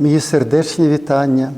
Мої сердечні вітання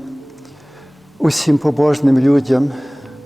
усім побожним людям,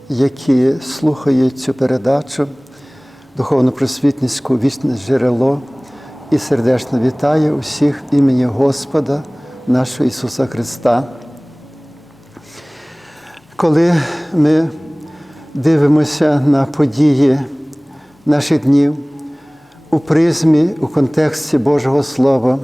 які слухають цю передачу, духовно-просвітницьку вічне джерело і сердечно вітаю усіх імені Господа нашого Ісуса Христа. Коли ми дивимося на події наших днів у призмі, у контексті Божого Слова,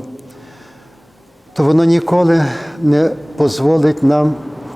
то воно ніколи не дозволить нам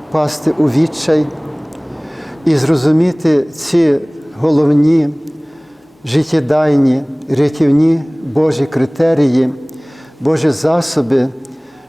впасти у відчай і зрозуміти ці головні життєдайні, рятівні Божі критерії, Божі засоби,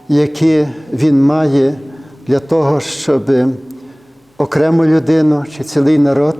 які Він має для того, щоб окрему людину чи цілий народ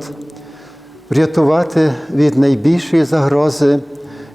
врятувати від найбільшої загрози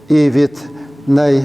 і від най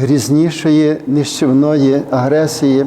грізнішої нищівної агресії,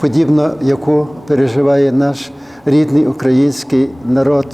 подібно яку переживає наш рідний український народ.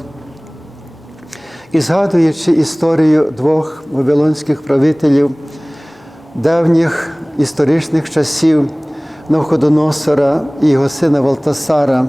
І згадуючи історію двох вавилонських правителів давніх історичних часів Навходоносора і його сина Валтасара,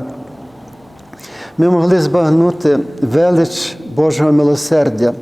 ми могли збагнути велич Божого милосердя,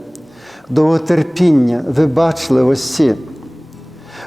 довготерпіння, вибачливості.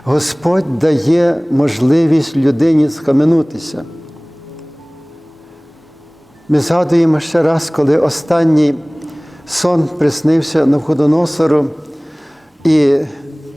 Господь дає можливість людині схаменутися. Ми згадуємо ще раз, коли останній сон приснився Навходоносору, і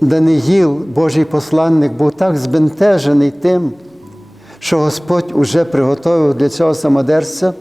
Даниїл, Божий посланник, був так збентежений тим, що Господь уже приготовив для цього самодерця.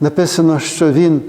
Написано, що він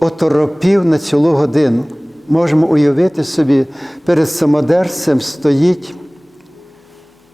оторопів на цілу годину. Можемо уявити собі, перед самодерцем стоїть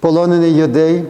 полонений юдей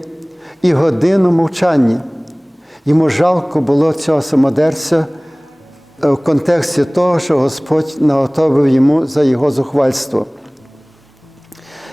і годину мовчання. Йому жалко було цього самодерця в контексті того, що Господь наготовив йому за його зухвальство.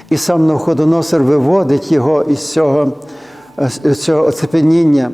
І сам Навходоносор виводить його із цього, з цього оцепеніння.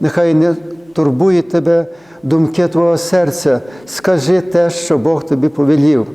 Нехай не турбує тебе думки твого серця, скажи те, що Бог тобі повелів.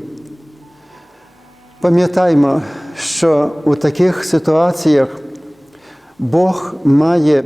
Пам'ятаймо, що у таких ситуаціях Бог має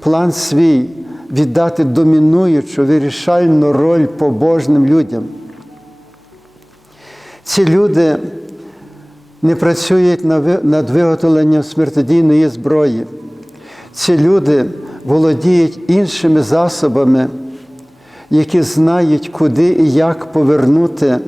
план свій віддати домінуючу вирішальну роль побожним людям. Ці люди не працюють над виготовленням смертодійної зброї. Ці люди володіють іншими засобами, які знають, куди і як повернути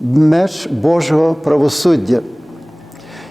меч Божого правосуддя.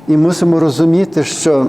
І мусимо розуміти, що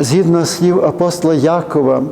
згідно слів апостола Якова,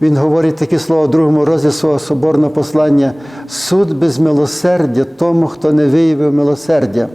він говорить такі слова в другому розділі свого соборного послання: суд без милосердя тому, хто не виявив милосердя,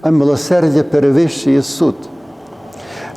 а милосердя перевищує суд.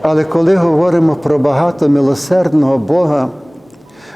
Але коли говоримо про багато милосердного Бога,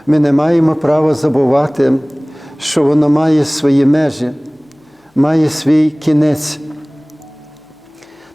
ми не маємо права забувати, що воно має свої межі, має свій кінець.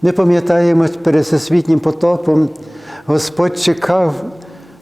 Ми пам'ятаємо перед всесвітнім потопом, Господь чекав,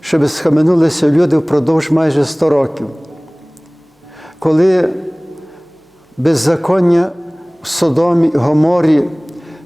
щоб схаменулися люди впродовж майже 100 років. Коли беззаконня в Содомі, Гоморі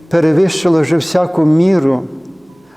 перевищило вже всяку міру,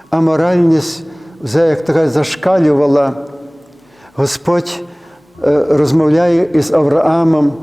а моральність як така зашкалювала, Господь розмовляє із Авраамом,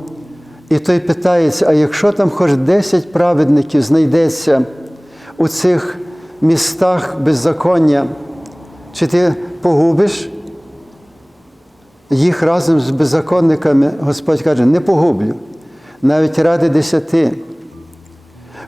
і той питається: а якщо там хоч 10 праведників знайдеться у цих містах беззаконня, чи ти погубиш їх разом з беззаконниками? Господь каже, не погублю, навіть ради десяти.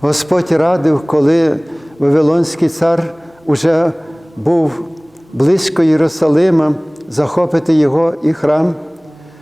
Господь радив, коли Вавилонський цар уже був близько Єрусалима, захопити його і храм.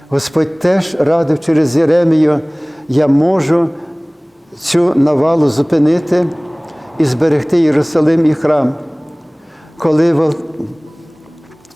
Господь теж радив через Єремію, я можу цю навалу зупинити і зберегти Єрусалим і храм. Коли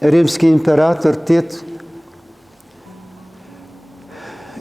римський імператор Тит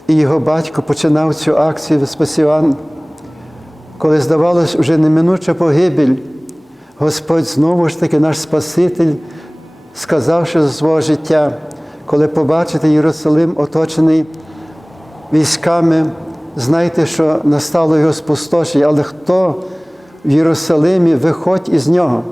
і його батько починав цю акцію Веспасіан, коли здавалось, вже неминуча погибель, Господь знову ж таки наш Спаситель, сказавши за свого життя, коли побачите Єрусалим оточений військами, знайте, що настало його спустошення, але хто в Єрусалимі виходь із нього.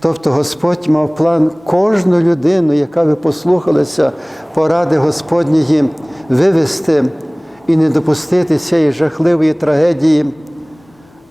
Тобто Господь мав план кожну людину, яка би послухалася поради Господньої, вивести і не допустити цієї жахливої трагедії,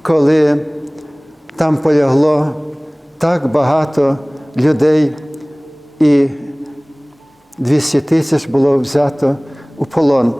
коли там полягло так багато людей, і 200 тисяч було взято у полон.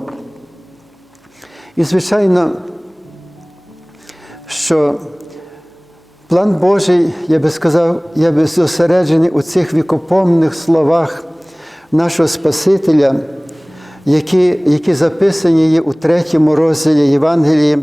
І, звичайно, що план Божий, я би сказав, я би зосереджений у цих вікопомних словах нашого Спасителя, які, які записані є у третьому розділі Євангелії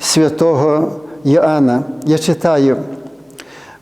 святого Іоанна. Я читаю,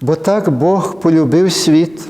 бо так Бог полюбив світ,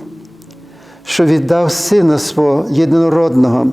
що віддав Сина свого єдинородного,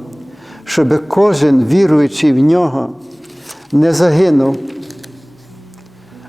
щоб кожен, віруючий в нього, не загинув,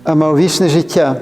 а мав вічне життя,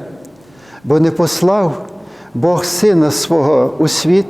бо не послав Бог Сина свого у світ,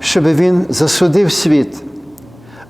щоб Він засудив світ,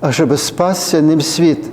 а щоб спасся ним світ.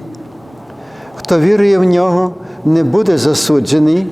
Хто вірує в нього, не буде засуджений,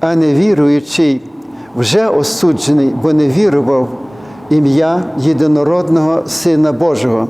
а не віруючий вже осуджений, бо не вірував ім'я єдинородного Сина Божого.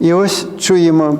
І ось чуємо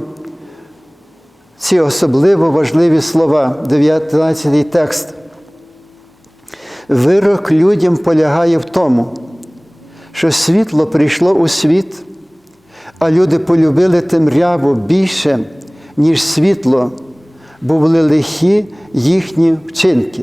ці особливо важливі слова, 19 текст. Вирок людям полягає в тому, що світло прийшло у світ, а люди полюбили темряву більше, ніж світло, бо були лихі їхні вчинки.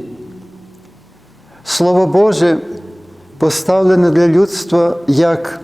Слово Боже поставлене для людства як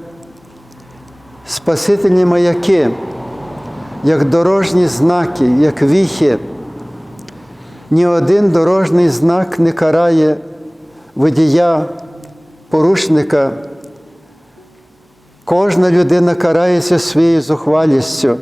спасительні маяки, як дорожні знаки, як віхи. Ні один дорожній знак не карає водія, порушника. Кожна людина карається своєю зухвалістю,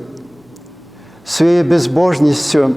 своєю безбожністю,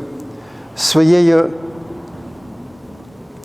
своєю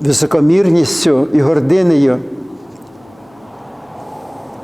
високомірністю і гординею.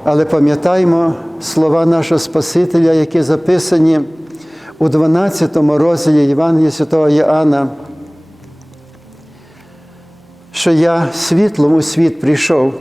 Але пам'ятаємо слова нашого Спасителя, які записані у 12 розділі Євангелія Святого Іоанна, що я світлом у світ прийшов.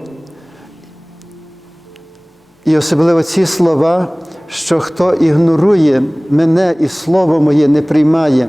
І особливо ці слова, що хто ігнорує мене і слово моє не приймає,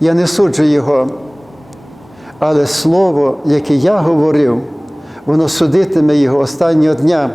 я не суджу його. Але слово, яке я говорив, воно судитиме його останнього дня.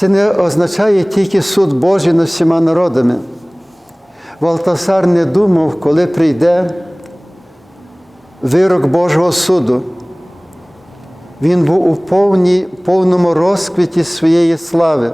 Це не означає тільки суд Божий над всіма народами. Валтасар не думав, коли прийде вирок Божого суду. Він був у повній, повному розквіті своєї слави,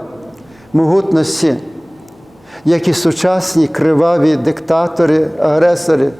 могутності, як і сучасні криваві диктатори, агресори.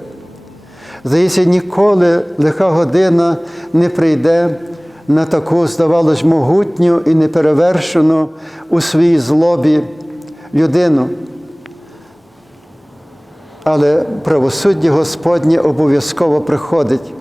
Здається, ніколи лиха година не прийде на таку, здавалось, могутню і неперевершену у своїй злобі людину. Але правосуддя Господнє обов'язково приходить.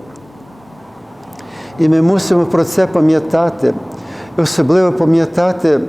І ми мусимо про це пам'ятати, особливо пам'ятати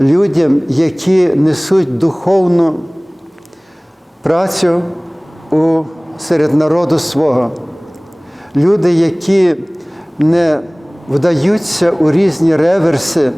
людям, які несуть духовну працю у, серед народу свого. Люди, які не вдаються у різні реверси,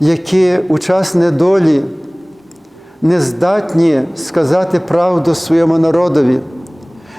які у час недолі не здатні сказати правду своєму народові,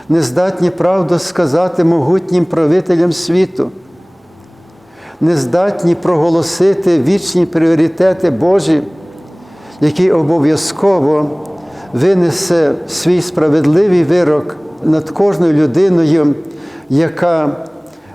не здатні правду сказати могутнім правителям світу, не здатні проголосити вічні пріоритети Божі, який обов'язково винесе свій справедливий вирок над кожною людиною, яка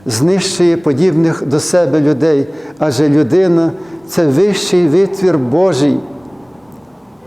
знищує подібних до себе людей, адже людина це вищий витвір Божий.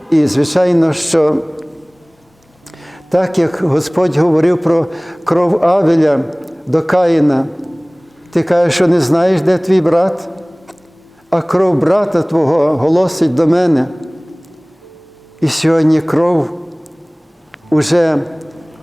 І, звичайно, що так як Господь говорив про кров Авеля до Каїна, ти кажеш, що не знаєш, де твій брат, а кров брата Твого голосить до мене. І сьогодні кров уже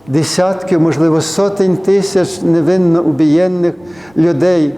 десятки, можливо, сотень тисяч невинно убієнних людей,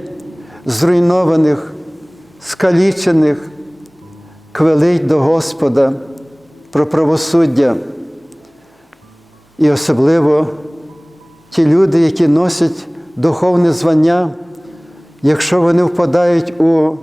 зруйнованих, скалічених, квелить до Господа про правосуддя. І особливо ті люди, які носять духовне звання, якщо вони впадають у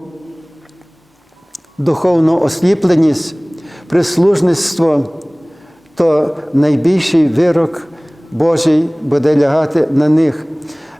духовну осліпленість, прислужництво, то найбільший вирок Божий буде лягати на них.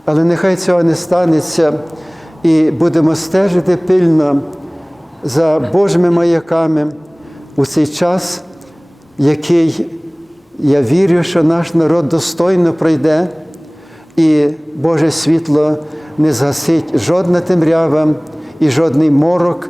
Але нехай цього не станеться, і будемо стежити пильно за Божими маяками у цей час, який я вірю, що наш народ достойно пройде, і Боже світло не згасить жодна темрява і жодний морок.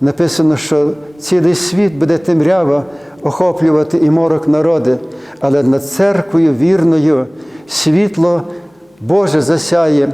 Написано, що цілий світ буде темрява охоплювати і морок народи, але над церквою вірною світло Боже засяє,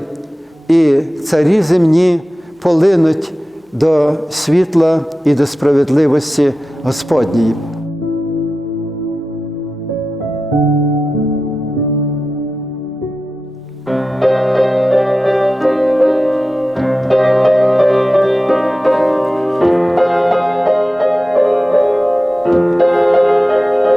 і царі земні полинуть до світла і до справедливості Господньої.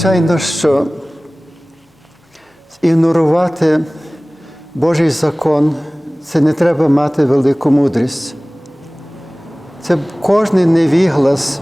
Звичайно, що ігнорувати Божий закон це не треба мати велику мудрість. Це кожний невіглас,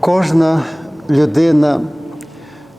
кожна людина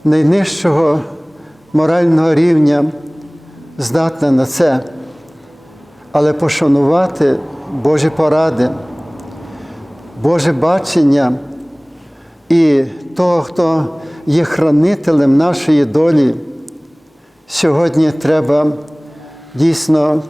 найнижчого морального рівня здатна на це, але пошанувати Божі поради, Боже бачення і того, хто є хранителем нашої долі, сьогодні треба дійсно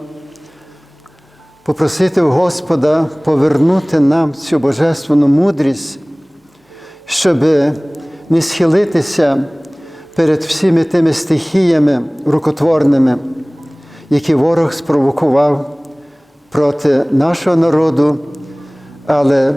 попросити Господа повернути нам цю божественну мудрість, щоб не схилитися перед всіми тими стихіями рукотворними, які ворог спровокував проти нашого народу, але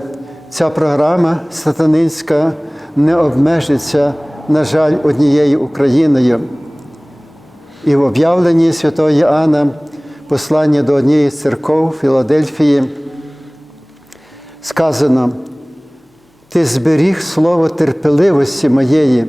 ця програма сатанинська не обмежиться, на жаль, однією Україною. І в об'явленні святого Іоанна, послання до однієї з церков Філадельфії, сказано, ти зберіг слово терпеливості моєї,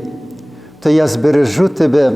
то я збережу тебе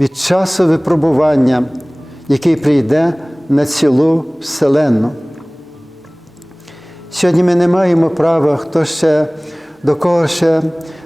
від часу випробування, який прийде на цілу вселенну. Сьогодні ми не маємо права, хто ще до кого ще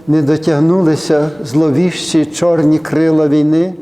не дотягнулися зловіщі чорні крила війни,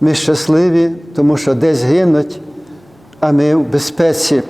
Ми щасливі, тому що десь гинуть, а ми в безпеці.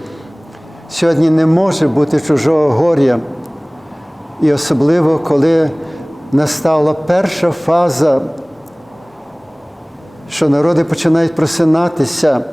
Сьогодні не може бути чужого горя. І особливо, коли настала перша фаза, що народи починають просинатися,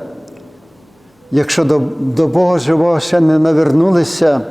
якщо до, Бога живого ще не навернулися,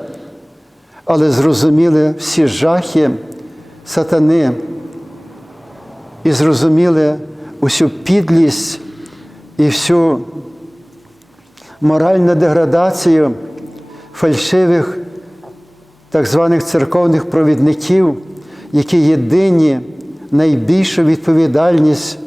але зрозуміли всі жахи сатани і зрозуміли усю підлість і всю моральну деградацію фальшивих так званих церковних провідників, які єдині найбільшу відповідальність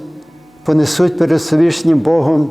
понесуть перед Всевишнім Богом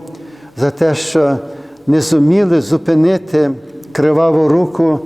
за те, що не зуміли зупинити криваву руку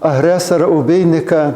агресора-убійника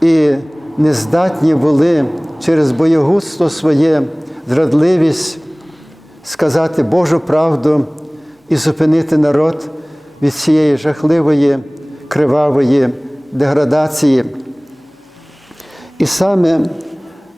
і не здатні були через боєгудство своє, зрадливість сказати Божу правду і зупинити народ від цієї жахливої кривавої деградації. І саме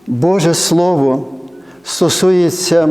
Боже Слово стосується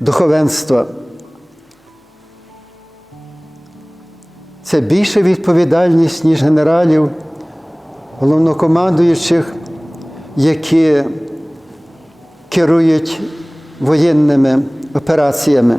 духовенства. Це більша відповідальність, ніж генералів, головнокомандуючих, які керують воєнними операціями.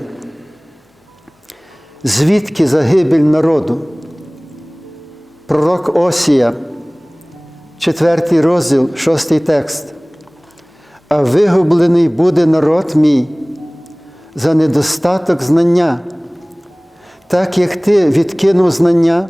Звідки загибель народу? Пророк Осія, четвертий розділ, шостий текст. А вигублений буде народ мій за недостаток знання. Так як ти відкинув знання,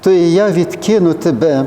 то і я відкину тебе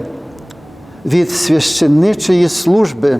від священничої служби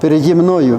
переді мною,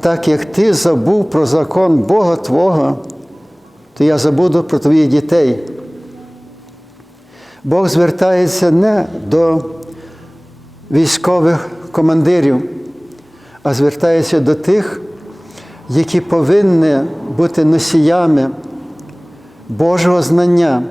так як ти забув про закон Бога Твого, то я забуду про твоїх дітей. Бог звертається не до військових командирів, а звертається до тих, які повинні бути носіями Божого знання.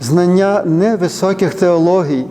Знання не високих теологій,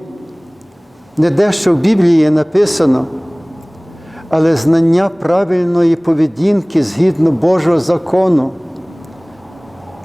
не дещо в Біблії написано, але знання правильної поведінки згідно Божого закону.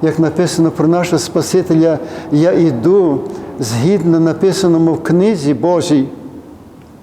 Як написано про нашого Спасителя, я йду згідно написаному в книзі Божій,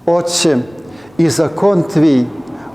Отче, і закон твій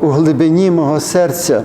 у глибині мого серця.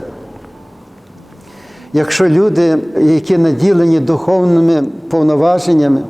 Якщо люди, які наділені духовними повноваженнями,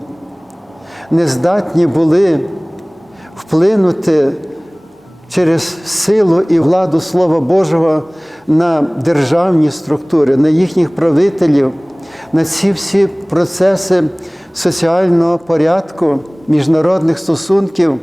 не здатні були вплинути через силу і владу Слова Божого на державні структури, на їхніх правителів, на ці всі процеси соціального порядку, міжнародних стосунків,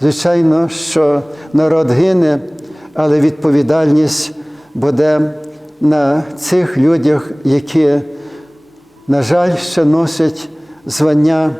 звичайно, що народ гине, але відповідальність буде на цих людях, які, на жаль, ще носять звання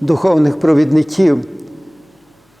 духовних провідників.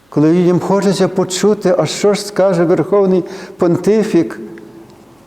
Коли людям хочеться почути, а що ж скаже Верховний Понтифік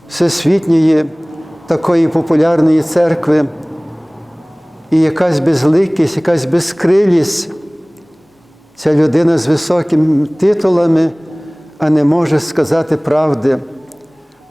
всесвітньої такої популярної церкви, і якась безликість, якась безкрилість, ця людина з високими титулами, а не може сказати правди.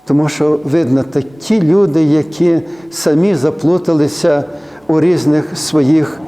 Тому що видно, такі люди, які самі заплуталися у різних своїх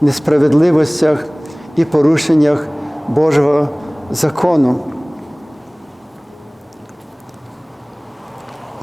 несправедливостях і порушеннях Божого закону.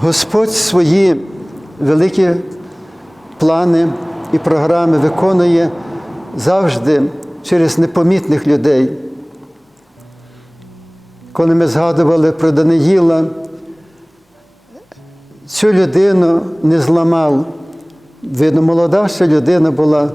Господь свої великі плани і програми виконує завжди через непомітних людей. Коли ми згадували про Даниїла, цю людину не зламав. Видно, молода ще людина була,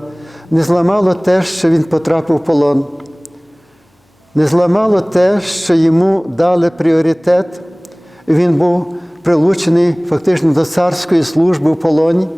не зламало те, що він потрапив в полон. Не зламало те, що йому дали пріоритет. Він був прилучений фактично до царської служби в полоні.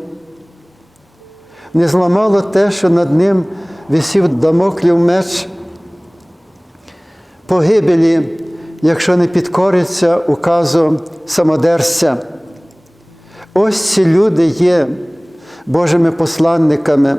Не зламало те, що над ним висів дамоклів меч погибелі, якщо не підкориться указу самодерця. Ось ці люди є Божими посланниками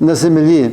на землі.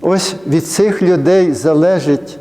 Ось від цих людей залежить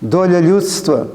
доля людства.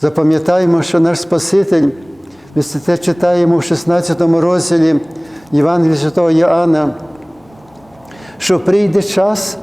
Запам'ятаємо, що наш Спаситель, ми це читаємо в 16 розділі Євангелія Святого Іоанна, що прийде час,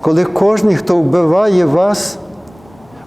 коли кожен, хто вбиває вас,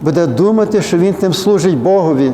буде думати, що він тим служить Богові.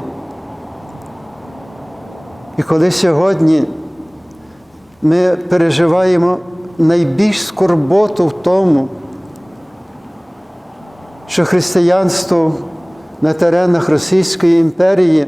І коли сьогодні ми переживаємо найбільш скорботу в тому, що християнство на теренах Російської імперії,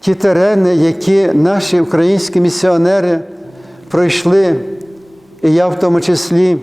ті терени, які наші українські місіонери пройшли, і я в тому числі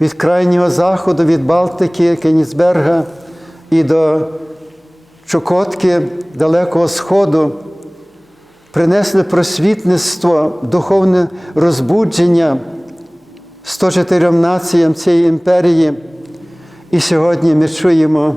від крайнього заходу, від Балтики, Кенісберга і до Чукотки, Далекого Сходу, принесли просвітництво, духовне розбудження 104 націям цієї імперії. І сьогодні ми чуємо,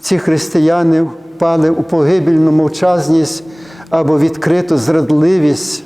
ці християни впали у погибельну мовчазність або відкриту зрадливість.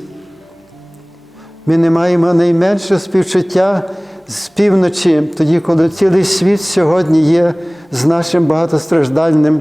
Ми не маємо найменшого співчуття з півночі, тоді, коли цілий світ сьогодні є з нашим багатостраждальним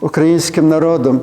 українським народом.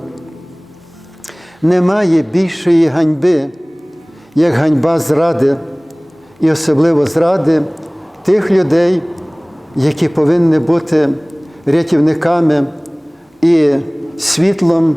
Немає більшої ганьби, як ганьба зради, і особливо зради тих людей, які повинні бути рятівниками і світлом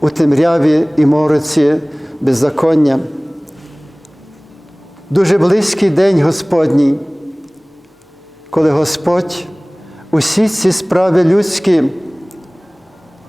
у темряві і мороці беззаконня. Дуже близький день Господній, коли Господь усі ці справи людські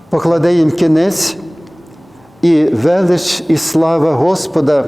покладе їм кінець і велич і слава Господа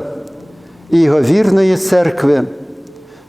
і Його вірної церкви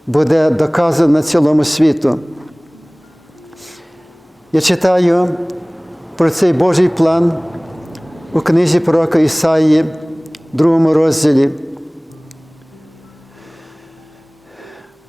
буде доказана цілому світу. Я читаю про цей Божий план у книзі пророка Ісаї, другому розділі.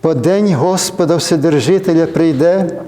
По день Господа Вседержителя прийде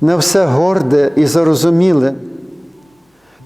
на все горде і зарозуміле,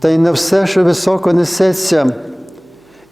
та й на все, що високо несеться,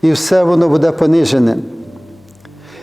і все воно буде понижене.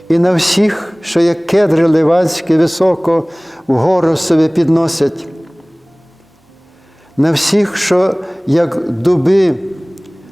І на всіх, що як кедри ливанські високо вгору собі підносять, на всіх, що як дуби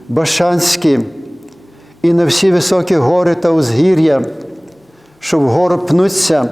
башанські, і на всі високі гори та узгір'я, що вгору пнуться,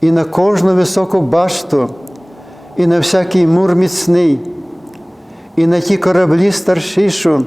і на кожну високу башту, і на всякий мур міцний, і на ті кораблі старшішу,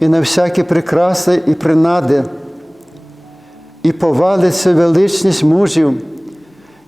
і на всякі прикраси і принади, і повалиться величність мужів,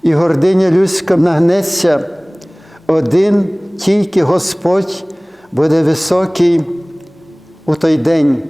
і гординя людська нагнеться, один тільки Господь буде високий у той день,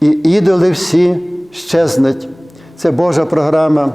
і ідоли всі щезнуть. Це Божа програма.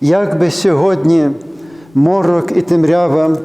Як би сьогодні морок і темрява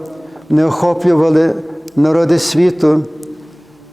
не охоплювали народи світу,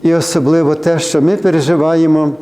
і особливо те, що ми переживаємо,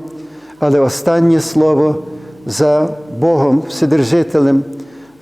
але останнє слово за Богом, Вседержителем,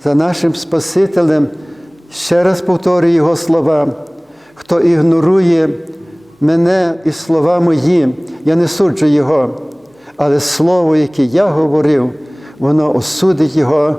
за нашим Спасителем, ще раз повторюю Його слова, хто ігнорує мене і слова мої, я не суджу Його, але слово, яке я говорив, воно осудить Його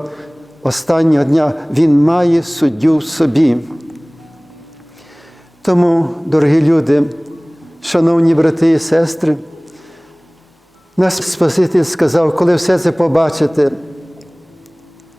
останнього дня. Він має суддю в собі. Тому, дорогі люди, шановні брати і сестри, наш Спаситель сказав, коли все це побачите,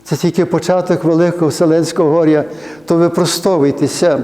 це тільки початок великого Вселенського горя, то випростовуйтеся,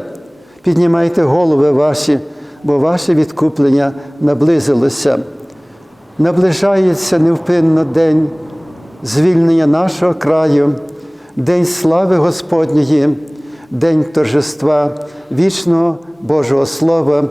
піднімайте голови ваші, бо ваше відкуплення наблизилося. Наближається невпинно день звільнення нашого краю, день слави Господньої, день торжества вічного Божого Слова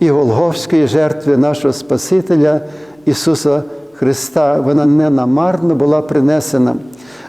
і Голговської жертви нашого Спасителя Ісуса Христа. Вона не намарно була принесена.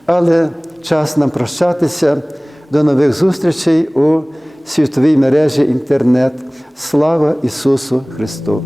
Але час нам прощатися. До нових зустрічей у світовій мережі інтернет. Слава Ісусу Христу!